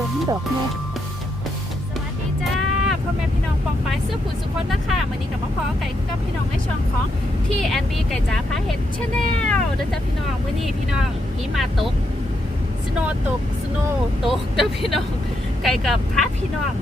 ดอกไงสวัสดีจ้าพ่อแม่พี่น้องปองปายเสื้อผูสุคนนะคะวันนี้กับพ่อพอไก่กับพี่น้องในช่องของที่แอนบีไก่จ๋าพาเห็ดชาแนลเด้อจ้าพี่น้องวันนี้พี่น้องหิมะตกสโนตกสโนตกเด้อพี่น้องไก่กับพาพี่น้อง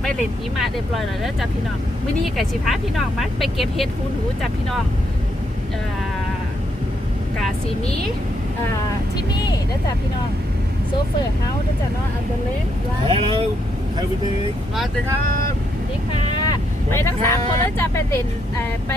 ไปเล่นหิมะเรียบร้อยแล้วเด้อจ้าพี่น้องวันนี้ไก่สิพาพี่น้องมาไปเก็บเห็ดหูหนูจ้าพี่น้องกาซีมีที่นี่เด้อจ้าพี่น้อง ซเฟอร์เฮาส์ด้วยจ้ะเนาะอันเดอร์เล็กไลฟ์ Hello, how we doing? มาเลยครับสวัสดีค่ะ ไปทั้งสามคนแล้วจะไปเด่นเอ่อไป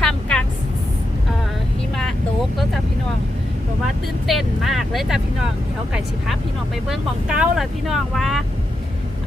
ทำกลางเอ่อหิมะตกแล้วจ้ะพี่น้องบอกว่าตื่นเต้นมากเลยจ้ะพี่น้องเดี๋ยวไก่สิพาพี่น้องไปเบิ้งบองเก้าเลยพี่น้องว่า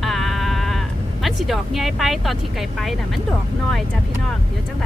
อ่ามันสิดอกใหญ่ไปตอนที่ไก่ไปน่ะมันดอกน้อยจ้ะพี่น้องเดี๋ยวจังได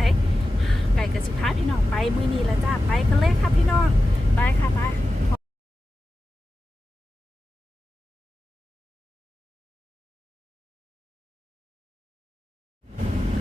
ไก่กับสิพาพี่น้องไปมื้อนี้แล้วจ้าไปกันเลยค่ะพี่น้องไปค่ะไป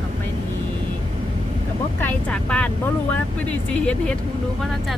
ขับไปนี่กับบ่ไกลจากบ้านบ่รู้ว่าไปดีสิเฮ็ดเฮ็ดฮู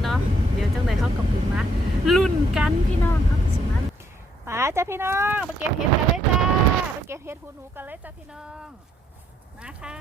รู้ว่าน่าจะเนาะเดี๋ยวจังไดเขากลับขึ้นมาลุ้นกันพี่น้องเขาก็สิมาไปจ้ะพี่น้องไปเก็บเห็ดกันเลยจ้าไปเก็บเห็ดฮูหนูกันเลยจ้ะพี่น้องมาค่ะ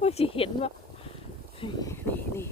ว่าสิเห็นว่านี่นี่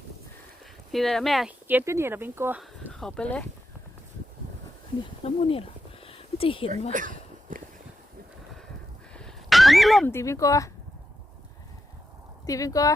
นี่เลยแม่เก็บที่นี่เราเป็นกัวเขาไปเลยนี่แล้วมูเนี่เหรอมันจะเห็นว่า อันนี้ลมตีเป็นกอตีเป็นกอ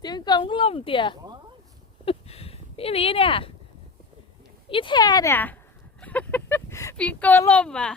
ตีเป็นกอมันลมเตี่ยอีหลีเนี่ยอีแท้เนี่ยปีโกลมอะ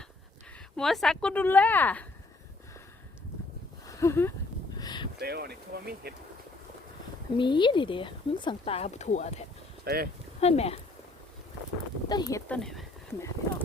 หัวสักกุดุลล่าเต้นี่คือว่ามีเห็ดมีดิเดียมันสั่งตาถั่วแท้เต้ให้แม่ต้องเห็ดตัวไหนวะแม่พี่น้อง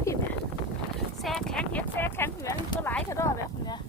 พี่แม่แซ่แข็งเห็ดแซ่แข็งเหมือนตัวหลายกระดอแบบเนี้ย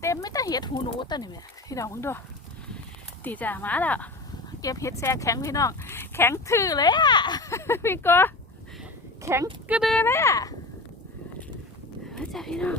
เต็มไม่ต้องเห็ดหูหนูตัวนี้แม่พี่น้องมึงดูตีจ่ามาแล้วเก็บเห็ดแซ่แข็งพี่น้องแข็งถือเลยอะพี่ก็แข็งกระเดือเลยอะจ้าพี่น้อง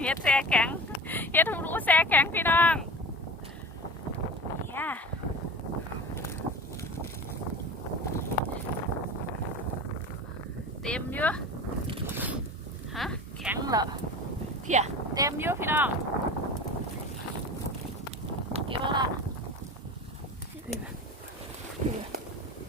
เห็ดแซ่แข็ง เห็ดหูหนูแซ่แข็งพี่น้องเนี่ยเต็มเยอะฮะแข็งเหรอเพียเต็มเยอะพี่น้องเก็บมาละ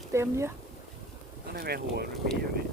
เต็มเยอะนั่นไงหัวมันมีอยู่นี่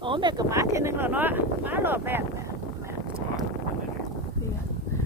โอ้แม่กับม้าทีหนึงแล้วเนาะม้าหลอดแม่แม่แม่เพีย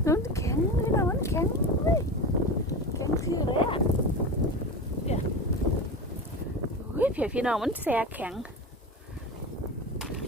มันแข็งเลยนะมันแข็งเลยแข็งคือเลยอะเพียเฮ้ยเพียพี่น้องมันแสแข็ง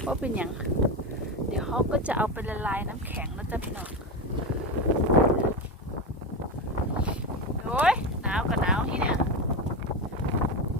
ว่าเป็นอย่างเดี๋ยวเขาก็จะเอาไปละลายน้ำแข็งแล้วจ้ะพี่น้องโอ้ยหนาวกับหนาวที่เนี่ย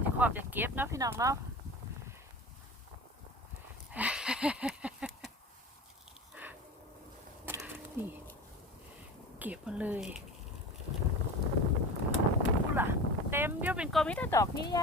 นี่ขอบจะเก็บเนาะพี่น้องเนาะนี่ เก็บมาเลยดูล่ะเต็มเดี๋ยวเป็นกอมิตรดอกนี่ไง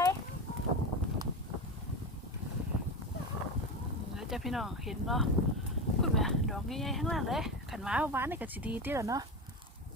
แล้วจะพี่น้องเห็นเนาะพูดไหมดอกใหญ่ๆข้างล่างเลยขันม้าหวานในกระสีดีที่ละเนาะ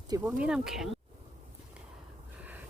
จิบว่ามีน้ำแข็ง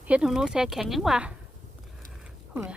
เห็ดของนูแซ่แข็งยังวะพูดไหม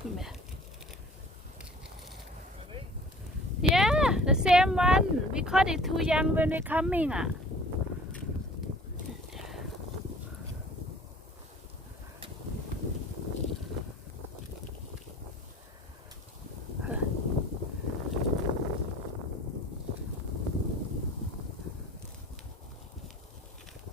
พูดไหม Yeah, the same one. We caught it too young when we coming อะ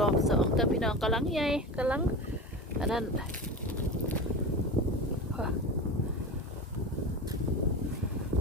รอบสองแต่พี่น้องกำลังใหญ่กำลังอันนั้นว่ะ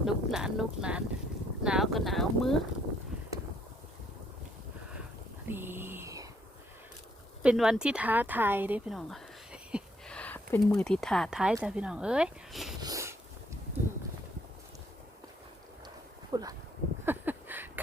นุก หนานนุกหนานหนาวก็หนาวมือนี่ เป็นวันที่ท้าทายเด้พี่น้อง เป็นมือที่ท้าทายจ้ะพี่น้องเอ้ยพูดละ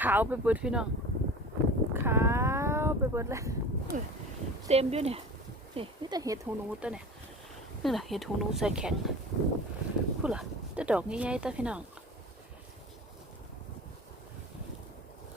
ขาวไปเบิดพี่น้อง ขาวไปเบิดเลยเต็มอยู่เนี่ยนี่นี่แต่เห็ดหูหนูตัวเนี่ยนี่แหละเห็ดหูหนูใส่แข็งพูดละแต่ดอกใหญ่ๆต่พี่น้อง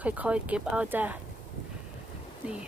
ค่อยๆ เก็บเอาจ้ะ นี่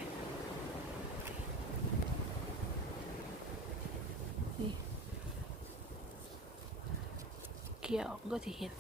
นี่ เกี่ยวก็จะเห็น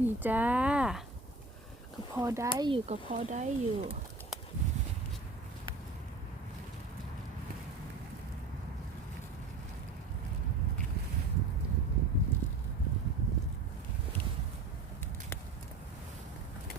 นี่จ้าก็พอได้อยู่ก็พอได้อยู่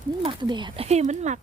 มันหมักแดดเอ้ยมันหมัก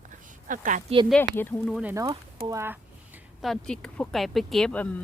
อากาศเย็นเด้เห็ดหูหนูเนี่ยเนาะเพราะว่าตอนจิกพวกไก่ไปเก็บอืม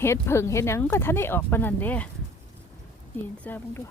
เห็ดผึ่งเห็ดหยังก็ท่านได้ออกปนนันเด้นี่จ้างดู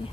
นี่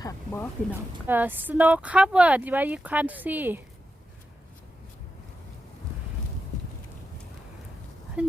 ขักบอพี่น้องเอ่อ snow covered where you can't see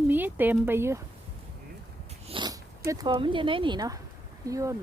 มีเต็มไปเยอะเม็ดทอมันอยู่ในนี่เนาะย่น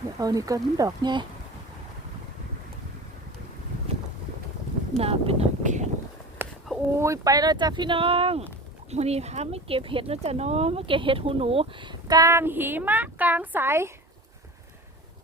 เดี๋ยวเอานี่ก่อนมันดอกไงหน้าเป็นน้ำแข็งโอ้ยไปแล้วจ้ะพี่น้องวันนี้พาไม่เก็บเห็ดแล้วจ้ะเนาะไม่เก็บเห็ดหูหนู กลางหิมะกลางสาย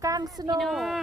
กลางสโน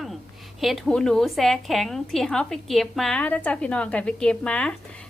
ว์เห็ดหูหนูแซ่แข็งที่เขาไปเก็บมาแล้วจ้ะพี่น้องไก่ไปเก็บมา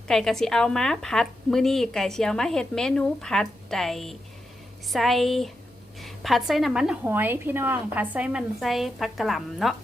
ไก่กะสิเอามาผัดมื้อนี้ไก่สิเอามาเฮ็ดเมนูผัดไก่ใส่ผัดใส่น้ำมันหอยพี่น้อง ผัดใส่มันใส่ผักกะหล่ำเนาะ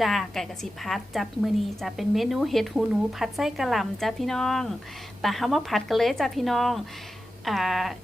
จ้าไก่กะสิผัดจับมือนี้จะเป็นเมนูเห็ดหูหนูผัดใส่กะหล่ำจ้าพี่น้องไปเฮามาผัดกันเลยจ้าพี่น้อง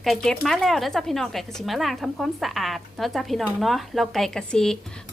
ไก่เก็บมาแล้วแล้วจ้าพี่น้องไก่กะสิมาล้างทำความสะอาดเนาะจ้าพี่น้องเนาะเราไก่กะสิ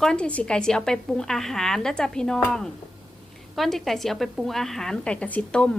ก่อนที่สิไก่สิเอาไปปรุงอาหารแล้วจ้าพี่น้องก่อนที่ไก่สิเอาไปปรุงอาหารไก่กะสิต้ม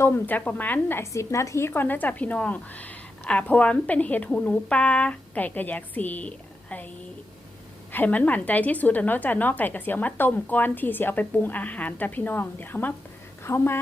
ต้มจากประมาณสิบนาทีก่อนนะจ๊ะพี่น้องอ่าเพราะว่ามันเป็นเห็ดหูหนูปลาไก่กระยากสีไอให้มันหมั่นใจที่สุดอะเนาะจ้ะเนอกไก่กระเสียวมาต้มก่อนที่สิเอาไปปรุงอาหารจ้ะพี่น้อง เดี๋ยวเขามาเขามา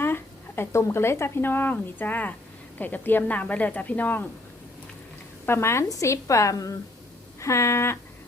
ไอต้มกันเลยจ้ะพี่น้องนี่จ้า ไก่กระเตรียมน้ำไว้แล้วจ้ะพี่น้อง ประมาณสิบห้า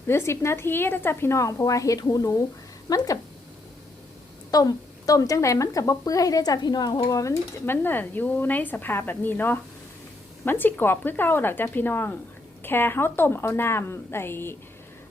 หรือสิบนาทีนะจ้ะพี่น้อง เพราะว่าเห็ดหูหนู มันกับต้มต้มจังใดมันกับบ่เปื่อยได้จ้ะพี่น้อง เพราะว่ามันมันน่ะอยู่ในสภาพแบบนี้เนาะ มันสิกรอบคือเก่าดอกจ้ะพี่น้อง แค่เฮาต้มเอาน้ำไอ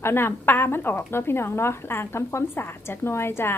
เอาน้ำปลามันออกเนาะพี่น้องเนาะล้างทำความสะอาดจักหน่อยจ้ะ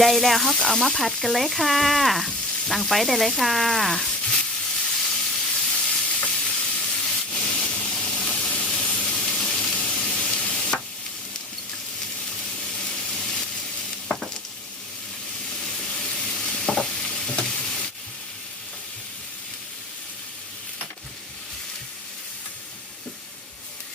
ได้แล้วเขาก็เอามาผัดกันเลยค่ะตั้งไฟได้เลยค่ะ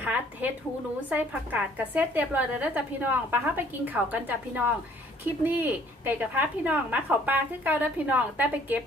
พัดเฮ็ด หูหนูใส่ผักกาดกระเซ็ดเรียบร้อยแล้วนะจ้ะพี่น้องปลาเข้าไปกินเขากันจ้ะพี่น้อง คลิปนี้ไก่กับพาพี่น้องมาเขาปลาคือเกาแล้วพี่น้อง แต่ไปเก็บ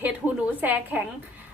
เห็ดหูหนูแซ่แข็ง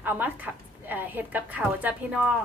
เอามาขับเห็ดกับเขาจ้ะพี่น้อง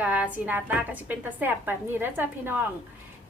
กะสีนาตากะสิเป็นตะแซบแบบนี้แล้วจ้ะพี่น้อง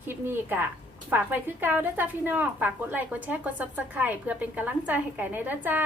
คลิปนี้กะฝากไว้คือเก่าแล้วจ้ะพี่น้อง ฝากกดไลค์ กดแชร์ กดซับสไครต์เพื่อเป็นกำลังใจให้ไก่ในด้จ้า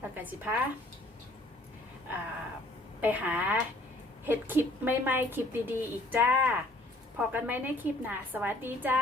แล้วก็สิพาไปหาเห็ดคลิปใหม่ๆ คลิปดีๆ อีกจ้า พอกันไหมในคลิปหน้าสวัสดีจ้า